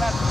that's